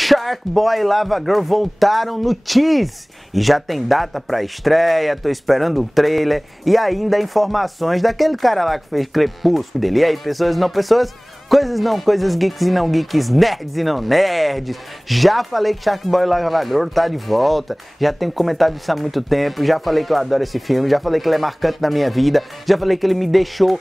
Shark Boy e Lava Girl voltaram no Cheese e já tem data para estreia, tô esperando o trailer e ainda informações daquele cara lá que fez Crepúsculo dele. E aí, pessoas não pessoas? Coisas não coisas, geeks e não geeks, nerds e não nerds. Já falei que Shark Boy Lava Girl tá de volta. Já tenho comentado isso há muito tempo. Já falei que eu adoro esse filme. Já falei que ele é marcante na minha vida. Já falei que ele me deixou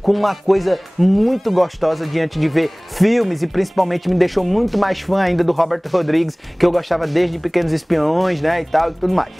com uma coisa muito gostosa diante de ver filmes e principalmente me deixou muito mais fã ainda do Robert Rodrigues, que eu gostava desde Pequenos Espiões, né, e tal e tudo mais.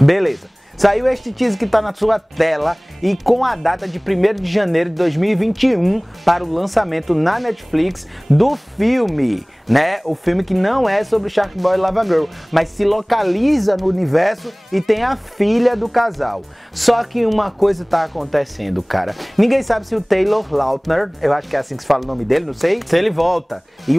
Beleza. Saiu este teaser que está na sua tela e com a data de 1 de janeiro de 2021 para o lançamento na Netflix do filme, né? O filme que não é sobre Shark Boy e Lava Girl, mas se localiza no universo e tem a filha do casal. Só que uma coisa está acontecendo, cara. Ninguém sabe se o Taylor Lautner, eu acho que é assim que se fala o nome dele, não sei, se ele volta. E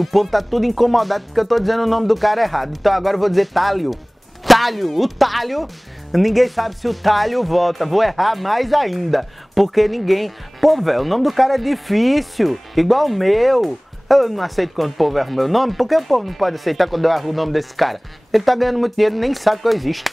o povo tá tudo incomodado porque eu tô dizendo o nome do cara errado. Então agora eu vou dizer Talio. Talho, o Talho Ninguém sabe se o talho volta. Vou errar mais ainda. Porque ninguém. Pô, velho, o nome do cara é difícil. Igual o meu. Eu não aceito quando o povo erra o meu nome. Por que o povo não pode aceitar quando eu erro o nome desse cara? Ele tá ganhando muito dinheiro, nem sabe que eu existo.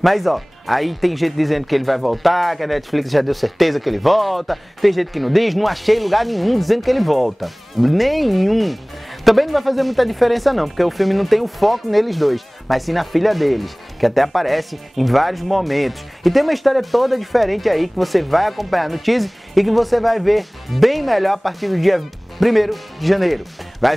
Mas ó, aí tem gente dizendo que ele vai voltar, que a Netflix já deu certeza que ele volta. Tem gente que não diz, não achei lugar nenhum dizendo que ele volta. Nenhum. Também não vai fazer muita diferença não, porque o filme não tem o foco neles dois, mas sim na filha deles, que até aparece em vários momentos. E tem uma história toda diferente aí que você vai acompanhar no teaser e que você vai ver bem melhor a partir do dia 1 de janeiro. Vai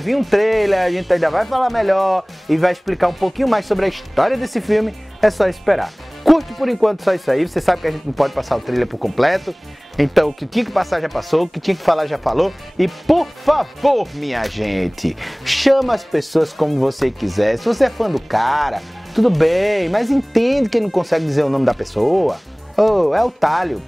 vir um trailer, a gente ainda vai falar melhor e vai explicar um pouquinho mais sobre a história desse filme, é só esperar. Curte por enquanto só isso aí, você sabe que a gente não pode passar o trailer por completo, então, o que tinha que passar já passou, o que tinha que falar já falou. E por favor, minha gente, chama as pessoas como você quiser. Se você é fã do cara, tudo bem, mas entende que ele não consegue dizer o nome da pessoa. Oh, é o talho,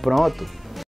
pronto.